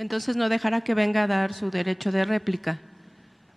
Entonces no dejará que venga a dar su derecho de réplica.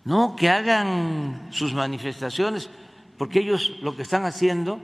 No, que hagan sus manifestaciones, porque ellos lo que están haciendo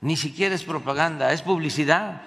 ni siquiera es propaganda, es publicidad.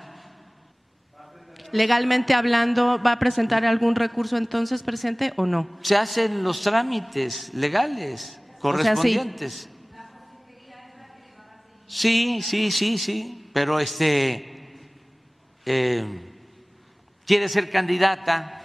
Legalmente hablando, ¿va a presentar algún recurso entonces, presidente, o no? Se hacen los trámites legales correspondientes. Sí, sí, sí, sí, pero este eh, quiere ser candidata,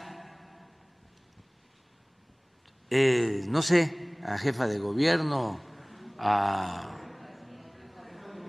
eh, no sé, a jefa de gobierno, a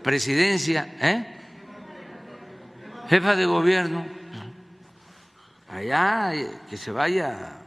presidencia, ¿eh? jefa de gobierno, allá que se vaya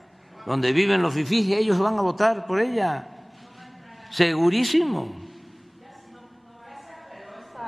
donde viven los fifís, ellos van a votar por ella, segurísimo.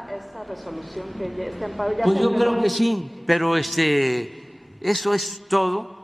Esa resolución que amparo ya Pues yo creo que sí, pero este, eso es todo